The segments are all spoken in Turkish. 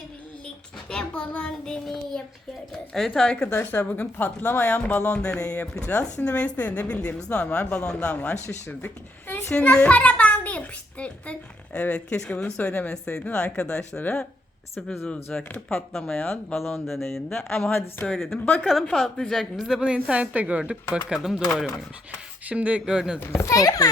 sizlerle birlikte balon deneyi yapıyoruz. Evet arkadaşlar bugün patlamayan balon deneyi yapacağız. Şimdi de bildiğimiz normal balondan var şişirdik. Üstüne Şimdi para bandı yapıştırdık. evet keşke bunu söylemeseydin arkadaşlara sürpriz olacaktı patlamayan balon deneyinde. Ama hadi söyledim. Bakalım patlayacak mı? Biz de bunu internette gördük. Bakalım doğru muymuş. Şimdi gördüğünüz gibi toplu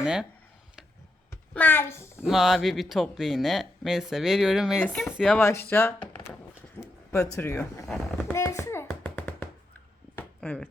iğne. Mavi. Mavi bir toplu iğne. Melis'e veriyorum. Melis yavaşça batırıyor. Neresi? Evet.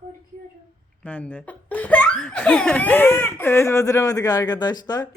Korkuyorum. Ben de. evet batıramadık arkadaşlar.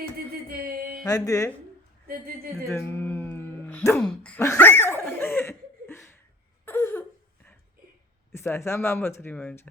Hadi. Dı dı dı dı. Dın, dım. İstersen ben batırayım önce.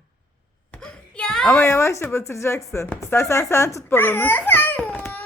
Ya. Ama yavaşça batıracaksın. İstersen sen tut balonu.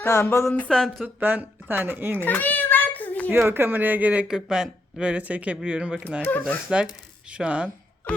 Tamam balonu sen tut. Ben bir tane iğneyi. ben tutayım. Yok kameraya gerek yok. Ben böyle çekebiliyorum. Bakın arkadaşlar. Şu an 1,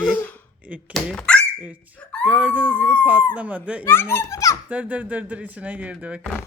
2, 3. Gördüğünüz gibi patlamadı. İğne... Dır dır dır dır içine girdi bakın.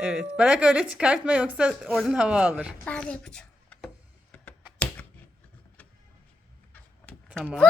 Evet. Bırak öyle çıkartma yoksa oradan hava alır. ben de yapacağım. Tamam. Aa,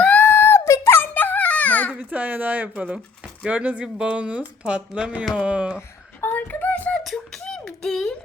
bir tane daha. Hadi bir tane daha yapalım. Gördüğünüz gibi balonunuz patlamıyor. Arkadaşlar çok iyi değil mi?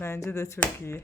Bence de çok iyi.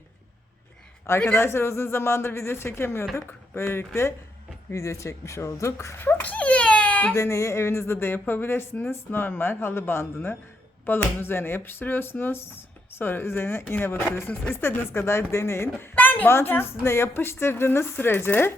Arkadaşlar uzun zamandır video çekemiyorduk. Böylelikle video çekmiş olduk. Çok iyi. Bu deneyi evinizde de yapabilirsiniz. Normal halı bandını balonun üzerine yapıştırıyorsunuz. Sonra üzerine iğne batırıyorsunuz. İstediğiniz kadar deneyin. Ben de Bantın yapacağım. üstüne yapıştırdığınız sürece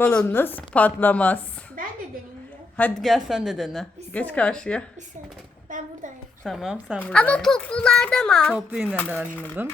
balonunuz patlamaz. Ben de deneyeceğim. Hadi gel sen de dene. Geç karşıya. Bir saniye. Ben buradayım. Tamam sen burada. Ama toplulardan al. Toplu iğneden alın.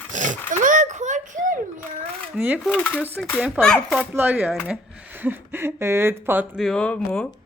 Ama ben korkuyorum ya. Niye korkuyorsun ki? En fazla patlar yani. evet patlıyor mu?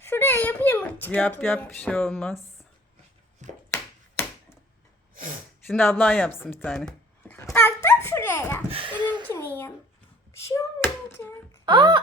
Şuraya yapayım mı? Yap yap bir şey olmaz. Şimdi ablan yapsın bir tane. Bak tam şuraya yap. Benimkini yap. Bir şey olmayacak. Aa,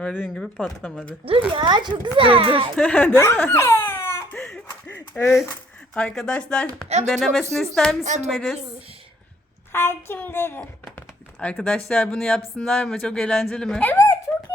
Gördüğün gibi patlamadı. dur ya çok güzel. Dur dur. Değil mi? Evet. Arkadaşlar Ama denemesini çok ister misin Ya, Melis? topluymuş. Her kim derim. Arkadaşlar bunu yapsınlar mı? Çok eğlenceli mi? Evet çok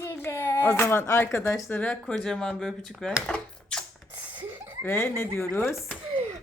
eğlenceli. O zaman arkadaşlara kocaman bir öpücük ver. Ve ne diyoruz?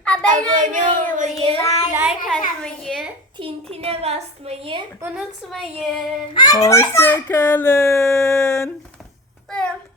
Abone olmayı, like atmayı, tintine basmayı unutmayın. Hoşçakalın.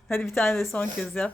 Hadi bir tane de son kez yap.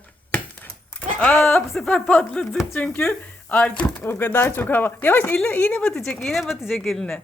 Aa bu sefer patladı çünkü artık o kadar çok hava. Yavaş eline iğne batacak, iğne batacak eline.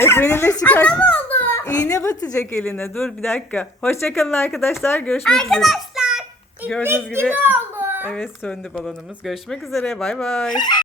Evet beni çıkart. oldu. İğne batacak eline. Dur bir dakika. Hoşçakalın arkadaşlar. Görüşmek üzere. Arkadaşlar, Gördüğünüz iplik gibi. oldu. Evet söndü balonumuz. Görüşmek üzere. Bay bay.